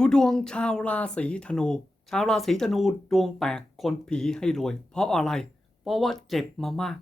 ดูดวงชาวราศีธนู ชาวราศีธนูดวงแปลกคนผีให้รวย เพราะอะไร เพราะว่าเจ็บมามาก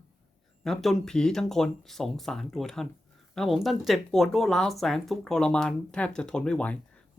นะครับจนผีทั้งคนสงสารตัวท่านนะครับผมท่านเจ็บปวดรวดร้าวแสนทุกทรมานแทบจะทนไม่ไหว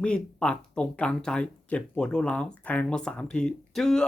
มีดปักตรงกลางใจ เจ็บปวดรวดร้าวแทงมาสามทีเจือ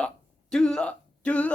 เจือเจือ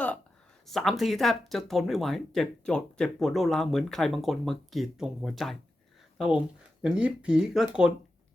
สามทีแทบจะทนไม่ไหว เจ็บจดเจ็บปวดรวดร้าวเหมือนใครบางคนมากรีดตรงหัวใจนะครับผมอย่างนี้ผีและคน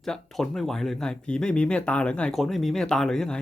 จะทนไม่ไหวเลยไง ผีไม่มีเมตตาหรือไง คนไม่มีเมตตาหรือยังไง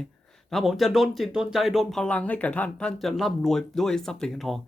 นะครับผมจะโดนจิตโดนใจโดนพลังให้แก่ท่าน ท่านจะร่ำรวยด้วยทรัพย์สินเงินทอง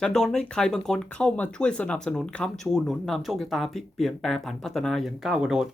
จะโดนให้ใครบางคนเข้ามาช่วยสนับสนุนค้ำชูหนุนนำโชคชะตาพลิกเปลี่ยนแปลผันพัฒนาอย่างก้าวกระโดด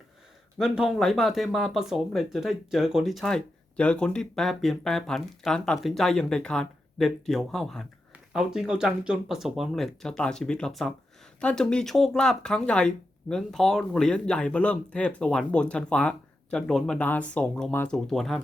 เงินทองไหลมาเทมาผสมเลยจะได้เจอคนที่ใช่ เจอคนที่แปลเปลี่ยนแปลผัน การตัดสินใจอย่างเด็ดขาดเด็ดเดี่ยวห้าวหัน เอาจริงเอาจังจนประสบความสำเร็จชะตาชีวิตรับทรัพย์ ท่านจะมีโชคลาภครั้งใหญ่ เงินทองเหรียญใหญ่เบ้อเริ่มเทพสวรรค์บนชั้นฟ้า จะโดนบันดาลส่งลงมาสู่ตัวท่าน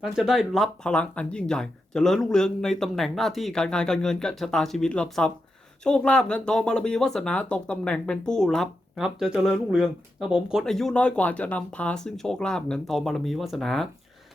ท่านจะได้รับพลังอันยิ่งใหญ่เจะเลิญรุ่งเรืองในตำแหน่งหน้าที่การงานการเงินกับชะตาชีวิตรับทรัพย์ โชคลาภเงินทองบารมีวาสนาตกตำแหน่งเป็นผู้รับนะครับจะเจริญรุ่งเรืองนะผมคนอายุน้อยกว่าจะนำพาซึ่งโชคลาภเงินทองบารมีวาสนา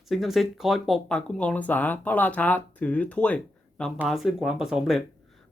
สิ่งศักดิ์สิทธิ์คอยปกปักคุ้มครองรักษา พระราชาถือถ้วยนำพาซึ่งความประสบเร็จ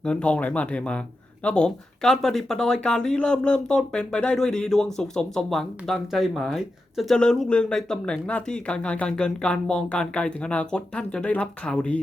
เงินทองไหลมาเทมา ครับผม การประดิษฐ์ประดอยการรีเริ่มเริ่มต้นเป็นไปได้ด้วยดีดวงสุขสมสมหวังดังใจหมาย จะเจริญรุ่งเรืองในตำแหน่งหน้าที่การงานการเงินการมองการไกลถึงอนาคตท่านจะได้รับข่าวดี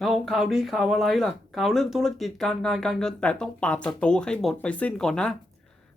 นะครับข่าวดีข่าวอะไรล่ะ ข่าวเรื่องธุรกิจการงานการเงินแต่ต้องปราบศัตรูให้หมดไปสิ้นก่อนนะ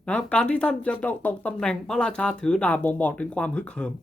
นะครับการที่ท่านจะตกตำแหน่งพระราชาถือดาบบ่งบอกถึงความฮึกเหิม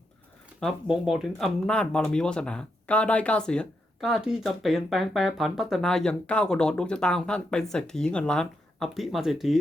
นะครับบ่งบอกถึงอำนาจบารมีวาสนากล้าได้กล้าเสีย กล้าที่จะเปลี่ยนแปลงแปรผันพัฒนาอย่างก้าวกระโดดดวงชะตาของท่านเป็นเศรษฐีเงินล้าน อภิมาเศรษฐี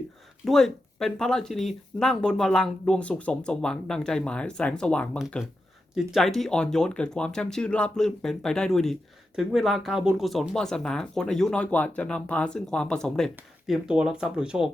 ด้วยเป็นพระราชินีนั่งบนบัลลังก์ดวงสุขสมสมหวังดังใจหมายแสงสว่างบังเกิด จิตใจที่อ่อนโยนเกิดความแช่มชื่นราบรื่นเป็นไปได้ด้วยดี ถึงเวลาการบุญกุศลวาสนาคนอายุน้อยกว่าจะนำพาซึ่งความประสมเร็จ เตรียมตัวรับทรัพย์หรือโชค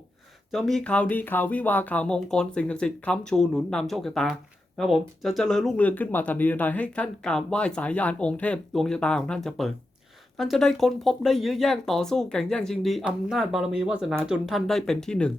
จะมีข่าวดีข่าววิวาข่าวมงคลสิ่งศักดิ์สิทธิ์ค้ำชูหนุนนำโชคชะตา นะครับผมจะเจริญรุ่งเรืองขึ้นมาทันทีทันใดให้ท่านกราบไหว้สายยานองค์เทพดวงชะตาของท่านจะเปิด ท่านจะได้ค้นพบได้ยื้อแย่งต่อสู้แข่งแย่งชิงดีอำนาจบารมีวาสนาจนท่านได้เป็นที่หนึ่ง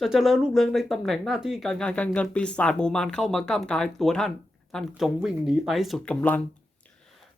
จะเจริญรุ่งเรืองในตำแหน่งหน้าที่การงานการเงินปีศาจหมู่มารเข้ามาก้ามกายตัวท่าน ท่านจงวิ่งหนีไปสุดกำลัง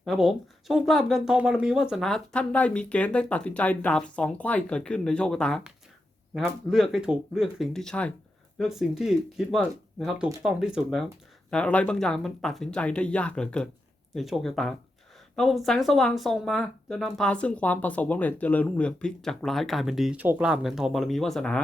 นะครับผมโชคลาภเงินทองบารมีวาสนาท่านได้มีเกณฑ์ได้ตัดสินใจดาบสองไขว้เกิดขึ้นในโชคชะตานะครับ เลือกให้ถูกเลือกสิ่งที่ใช่ เลือกสิ่งที่คิดว่านะครับถูกต้องที่สุดแล้ว แต่อะไรบางอย่างมันตัดสินใจได้ยากเหลือเกินในโชคชะตาระบบแสงสว่างส่องมา จะนำพาซึ่งความประสบความสำเร็จเจริญรุ่งเรืองพลิกจากร้ายกลายเป็นดีโชคลาภเงินทองบารมีวาสนา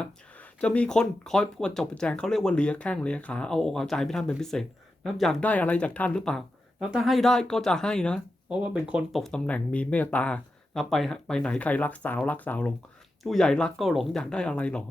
จะมีคนคอยประจบประแจงเขาเรียกว่าเลียแข้งเลียขาเอาอกเอาใจไปท่านเป็นพิเศษนะอยากได้อะไรจากท่านหรือเปล่าแล้วถ้าให้ได้ก็จะให้นะ เพราะว่าเป็นคนตกตำแหน่งมีเมตตานะไปไปไหนใครรักสาวรักสาวลง ผู้ใหญ่รักก็หลงอยากได้อะไรหรอ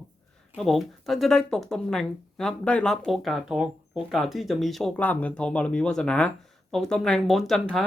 ครับผมท่านจะได้ตกตำแหน่งนะครับได้รับโอกาสทอง โอกาสที่จะมีโชคลาภเงินทองบารมีวาสนาตกตำแหน่งมนต์จันทา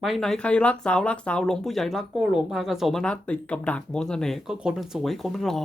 ไปไหนใครรักสาวรักสาวหลงผู้ใหญ่รักก็หลงพากระสมนัตติดกับดักมนต์เสน่ห์ก็คนมันสวยคนมันหล่อ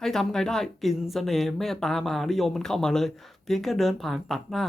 ให้ทำไงได้กินเสน่ห์เมตตามานิยมมันเข้ามาเลย เพียงแค่เดินผ่านตัดหน้า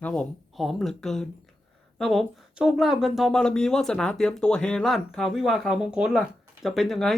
นะครับผมหอมเหลือเกินนะครับผมโชคลาภเงินทองบารมีวาสนาเตรียมตัวเฮลั่นข่าววิวาข่าวมงคลล่ะ จะเป็นยังไง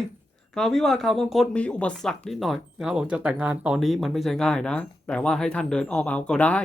ข่าววิวาข่าวมงคลมีอุปสรรคนิดหน่อยนะครับผมจะแต่งงานตอนนี้มันไม่ใช่ง่ายนะ แต่ว่าให้ท่านเดินอ้อมเอาก็ได้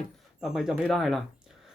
ทำไมจะไม่ได้ล่ะ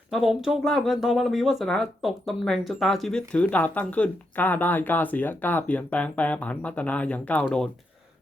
ครับผมโชคลาภเงินทองบารมีวาสนาตกตำแหน่งชะตาชีวิตถือดาบตั้งขึ้นกล้าได้กล้าเสียกล้าเปลี่ยนแปลงแปรผันพัฒนาอย่างก้าวโดด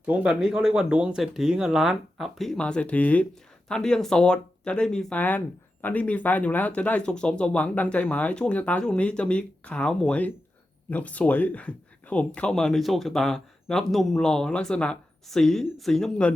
ดวงแบบนี้เขาเรียกว่าดวงเศรษฐีเงินล้านอภิมาเศรษฐี ท่านที่ยังโสดจะได้มีแฟนท่านที่มีแฟนอยู่แล้วจะได้สุขสมสมหวังดังใจหมายช่วงชะตาช่วงนี้จะมีขาวหมวยนะครับสวยครับผมเข้ามาในโชคชะตา นะครับหนุ่มหล่อลักษณะสีสีน้ำเงิน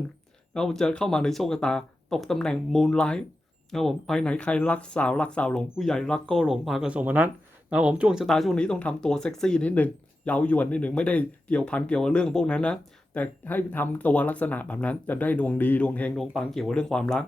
เราจะเข้ามาในโชคชะตา ตกตำแหน่งมูนไลท์นะครับผมไปไหนใครรักสาวรักสาวหลงผู้ใหญ่รักก็หลงพากระสมนั้นนะครับผมช่วงชะตาช่วงนี้ต้องทำตัวเซ็กซี่นิดหนึ่งเย้ายวนนิดหนึ่งไม่ได้เกี่ยวพันเกี่ยวกับเรื่องพวกนั้นนะแต่ให้ทำตัวลักษณะแบบนั้นจะได้ดวงดีดวงเฮงดวงปังเกี่ยวกับเรื่องความรัก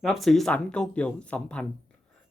นะครับสีสันก็เกี่ยวสัมพันธ์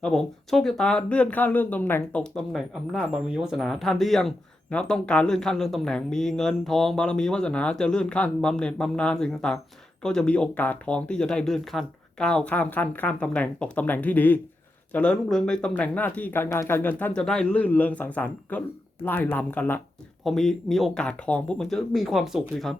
ครับผมโชคชะตาเลื่อนขั้นเลื่อนตำแหน่งตกตำแหน่งอำนาจบารมีวาสนาท่านที่ยังนะครับต้องการเลื่อนขั้นเลื่อนตำแหน่งมีเงินทองบารมีวาสนาจะเลื่อนขั้นบำเหน็จบำนาญสิ่งต่างๆ ก็จะมีโอกาสทองที่จะได้เลื่อนขั้นก้าวข้ามขั้นข้ามตำแหน่งตกตำแหน่งที่ดีจเจริญรุ่งเรืองในตำแหน่งหน้าที่การงานการเงินท่านจะได้ลื่นเริงสังสรรค์ก็ไล่ลำกันละ พอมีมีโอกาสทองปุ๊บมันจะมีความสุขเลยครับ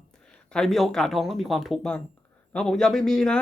ใครมีโอกาสทองแล้วมีความทุกข์บ้างนะผมอย่าไม่มีนะ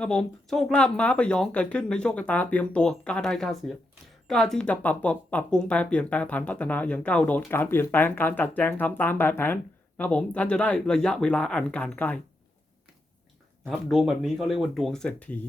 นะผมโชคลาภม้าประยองเกิดขึ้นในโชคชะตาเตรียมตัวกล้าได้กล้าเสียกล้าที่จะปรับปรับปรับปรุงแปลเปลี่ยนแปลผันพัฒนาอย่างก้าวโดดการเปลี่ยนแปลงการจัดแจงทำตามแบบแผนนะผมท่านจะได้ระยะเวลาอันการใกล้นะครับดวงแบบนี้เขาเรียกว่าดวงเศรษฐี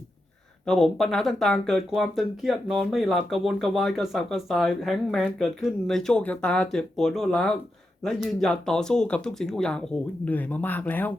นะผมปัญหาต่างๆ เกิดความตึงเครียดนอนไม่หลับกระวนกระวายกระสับกระส่ายแฮงแมนเกิดขึ้นในโชคชะตาเจ็บปวดรวดร้าวและยืนหยัดต่อสู้กับทุกสิ่งทุกอย่างโอ้โหเหนื่อยมามากแล้ว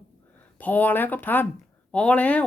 พอแล้วครับท่าน พอแล้ว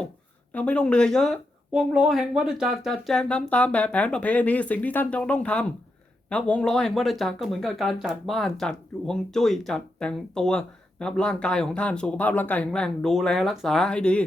เราไม่ต้องเหนื่อยเยอะ วงล้อแห่งวัฏจักรจัดแจงทำตามแบบแผนประเพณีสิ่งที่ท่านต้องต้องทำนะครับวงล้อแห่งวัฏจักรก็เหมือนกับการจัดบ้านจัดวงจุ้ยจัดแต่งตัวนะครับร่างกายของท่านสุขภาพร่างกายแข็งแรงดูแลรักษาให้ดี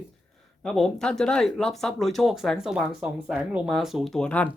นะครับผมท่านจะได้รับทรัพย์โดยโชคแสงสว่างส่องแสงลงมาสู่ตัวท่าน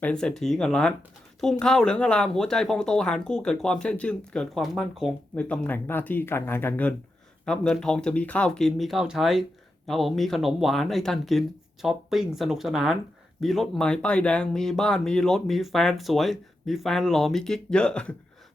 เป็นเศรษฐีเงินล้าน ทุ่งข้าวเหลืองอารามหัวใจพองโตหารคู่เกิดความเช่นชื่นเกิดความมั่นคงในตำแหน่งหน้าที่การงานการเงินนะครับเงินทองจะมีข้าวกินมีข้าวใช้ นะครับผมมีขนมหวานให้ท่านกินช้อปปิ้งสนุกสนาน มีรถใหม่ป้ายแดงมีบ้านมีรถมีแฟนสวย มีแฟนหล่อมีกิ๊กเยอะ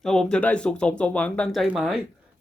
นะครับผมจะได้สุขสมสมหวังดังใจหมาย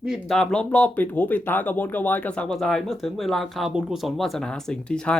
มีดดาบล้อมรอบปิดหูปิดตากระบวนกระวายกระสับกระส่ายเมื่อถึงเวลาคาบุญกุศลวาสนาสิ่งที่ใช่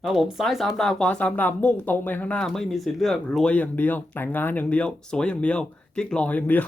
นะครับผมซ้ายสามดาวขวาสามดาวมุ่งตรงไปข้างหน้าไม่มีสิทธิ์เลือกรวยอย่างเดียว แต่งงานอย่างเดียว สวยอย่างเดียว กิ๊กหล่ออย่างเดียว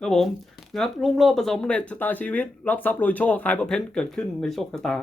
นะครับผมนะครับรุ่งโรจน์ประสบผสำเร็จชะตาชีวิต รับทรัพย์รวยโชคหายประเพ้นเกิดขึ้นในโชคชะตา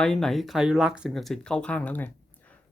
ไปไหนใครรักสิ่งศักดิ์สิทธิ์เข้าข้างแล้วไง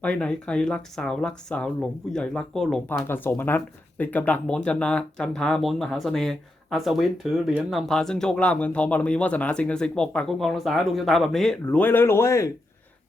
ไปไหนใครรักสาวรักสาวหลงผู้ใหญ่รักก็หลงพากันโสมนัสติดกับดักมนจันนาจันทามนมหาเสน่ห์อัศวินถือเหรียญนำพาซึ่งโชคลาภเงินทองบารมีวาสนาสิ่งศักดิ์สิทธิ์ปกปักคุ้มครองรักษาดวงชะตาแบบนี้รวยเลยรวย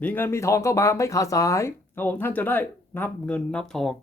มีเงินมีทองเข้ามาไม่ขาดสายนะผมท่านจะได้นับเงินนับทอง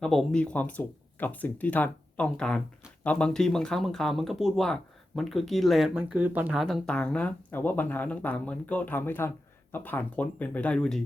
นะผมมีความสุขกับสิ่งที่ท่านต้องการนะบางทีบางครั้งบางคราวมันก็พูดว่ามันคือกิเลสมันคือปัญหาต่างๆนะ แต่ว่าปัญหาต่างๆ มันก็ทำให้ท่าน และผ่านพ้นเป็นไปได้ด้วยดี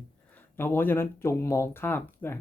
นะเพราะฉะนั้นจงมองข้ามแต่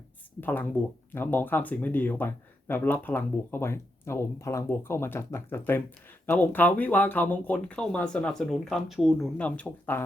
พลังบวกนะมองข้ามสิ่งไม่ดีเข้าไปแบบรับพลังบวกเข้าไปนะผมพลังบวกเข้ามาจัดหนักจัดเต็มนะผมข่าววิวาข่าวมงคลเข้ามาสนับสนุนคำชูหนุนนำโชคตา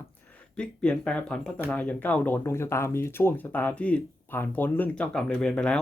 พลิกเปลี่ยนแปลผันพัฒนาอย่างก้าวโดดดวงชะตามีช่วงชะตาที่ผ่านพ้นเรื่องเจ้ากรรมในเวรไปแล้ว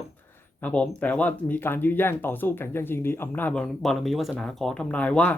นะผมแต่ว่ามีการยื้อแย่งต่อสู้แข่งแย่งชิงดีอำนาจบารมีวาสนาขอทำนายว่า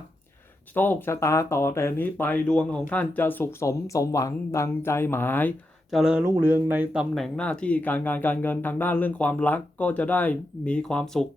โชคชะตาต่อแต่นี้ไปดวงของท่านจะสุขสมสมหวังดังใจหมายเจริญรุ่งเรืองในตำแหน่งหน้าที่การงานการเงินทางด้านเรื่องความรักก็จะได้มีความสุข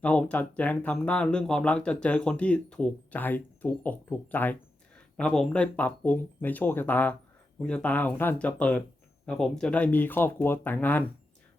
นะผมจัดแจงทำด้านเรื่องความรักจะเจอคนที่ถูกใจถูกอกถูกใจนะครับผมได้ปรับปรุงในโชคชะตาดวงชะตาของท่านจะเปิดนะครับผมจะได้มีครอบครัวแต่งงาน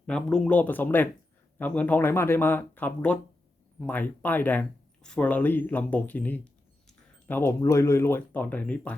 นะครับรุ่งโรจน์ประสบเร็จนะครับเงินทองไหลมาได้มาขับรถใหม่ป้ายแดง Ferrari Lamborghini นะครับผมรวยรวยรวยตอนแต่นี้ไป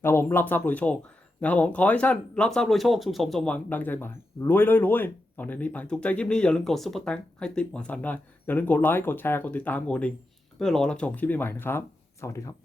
นะครับผมรับทรัพย์รวยโชคนะครับผมขอให้ท่านรับทรัพย์รวยโชคสุขสมสมหวังดังใจหมายรวยรวยรวยตอนนี้ไปถูกใจคลิปนี้อย่าลืมกดซุปเปอร์แตงให้ติปหมอสันได้อย่าลืมกดไลค์กดแชร์กดติดตามกดดิ่งเพื่อรอรับชมคลิปใหม่ๆนะครับ สวัสดีครับ